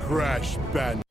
Crash band.